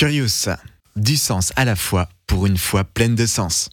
Curious, du sens à la fois pour une foi pleine de sens.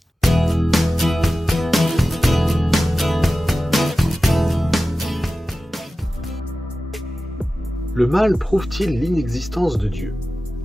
Le mal prouve-t-il l'inexistence de Dieu?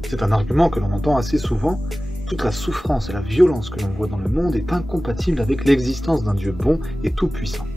C'est un argument que l'on entend assez souvent. Toute la souffrance et la violence que l'on voit dans le monde est incompatible avec l'existence d'un Dieu bon et tout-puissant.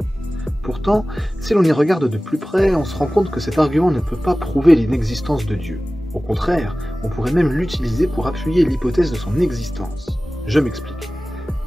Pourtant, si l'on y regarde de plus près, on se rend compte que cet argument ne peut pas prouver l'inexistence de Dieu. Au contraire, on pourrait même l'utiliser pour appuyer l'hypothèse de son existence. Je m'explique.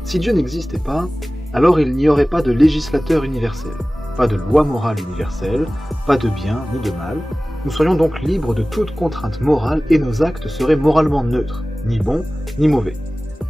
Si Dieu n'existait pas, alors il n'y aurait pas de législateur universel, pas de loi morale universelle, pas de bien ni de mal. Nous serions donc libres de toute contrainte morale et nos actes seraient moralement neutres, ni bons ni mauvais.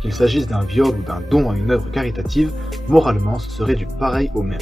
Qu'il s'agisse d'un viol ou d'un don à une œuvre caritative, moralement ce serait du pareil au même.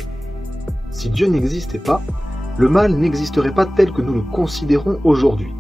Si Dieu n'existait pas, le mal n'existerait pas tel que nous le considérons aujourd'hui.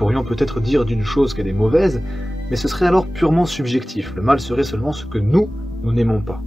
Pourrions peut-être dire d'une chose qu'elle est mauvaise, mais ce serait alors purement subjectif. Le mal serait seulement ce que nous, nous n'aimons pas.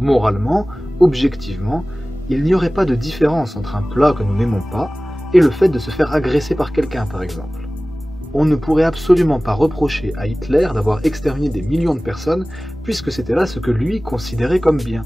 Moralement, objectivement, il n'y aurait pas de différence entre un plat que nous n'aimons pas et le fait de se faire agresser par quelqu'un, par exemple. On ne pourrait absolument pas reprocher à Hitler d'avoir exterminé des millions de personnes, puisque c'était là ce que lui considérait comme bien.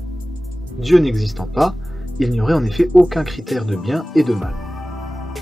Dieu n'existant pas, il n'y aurait en effet aucun critère de bien et de mal.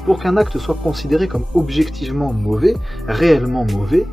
Pour qu'un acte soit considéré comme objectivement mauvais, réellement mauvais,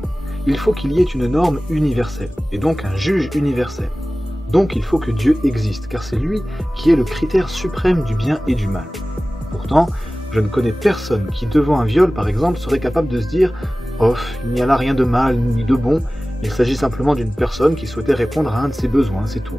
il faut qu'il y ait une norme universelle, et donc un juge universel. Donc il faut que Dieu existe, car c'est lui qui est le critère suprême du bien et du mal. Pourtant, je ne connais personne qui, devant un viol par exemple, serait capable de se dire Off, il n'y a là rien de mal ni de bon, il s'agit simplement d'une personne qui souhaitait répondre à un de ses besoins, c'est tout.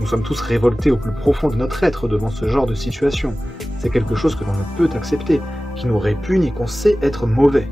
Nous sommes tous révoltés au plus profond de notre être devant ce genre de situation. C'est quelque chose que l'on ne peut accepter, qui nous répugne et qu'on sait être mauvais.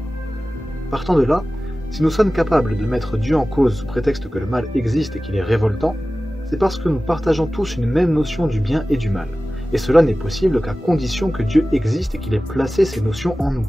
Partant de là, si nous sommes capables de mettre Dieu en cause sous prétexte que le mal existe et qu'il est révoltant, c'est parce que nous partageons tous une même notion du bien et du mal. Et cela n'est possible qu'à condition que Dieu existe et qu'il ait placé ces notions en nous.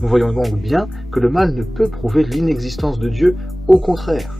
Nous voyons donc bien que le mal ne peut prouver l'inexistence de Dieu, au contraire.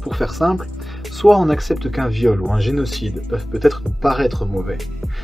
Pour faire simple, soit on accepte qu'un viol ou un génocide peuvent peut-être nous paraître mauvais,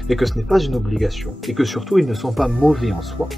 mais que ce n'est pas une obligation, et que surtout ils ne sont pas mauvais en soi.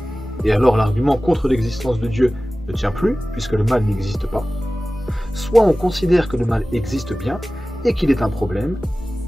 Et alors l'argument contre l'existence de Dieu ne tient plus, puisque le mal n'existe pas. Soit on considère que le mal existe bien, et qu'il est un problème,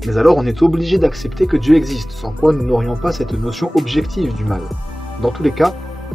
mais alors on est obligé d'accepter que Dieu existe, sans quoi nous n'aurions pas cette notion objective du mal. Dans tous les cas,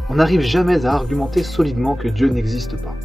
on n'arrive jamais à argumenter solidement que Dieu n'existe pas.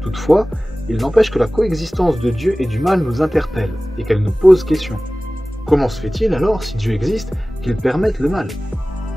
Toutefois, il n'empêche que la coexistence de Dieu et du mal nous interpelle et qu'elle nous pose question. Comment se fait-il alors, si Dieu existe, qu'il permette le mal?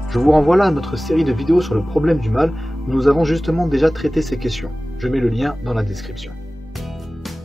Je vous renvoie là à notre série de vidéos sur le problème du mal où nous avons justement déjà traité ces questions. Je mets le lien dans la description.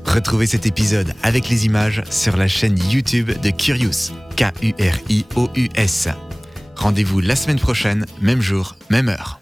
Retrouvez cet épisode avec les images sur la chaîne YouTube de Curious, K-U-R-I-O-U-S. Rendez-vous la semaine prochaine, même jour, même heure.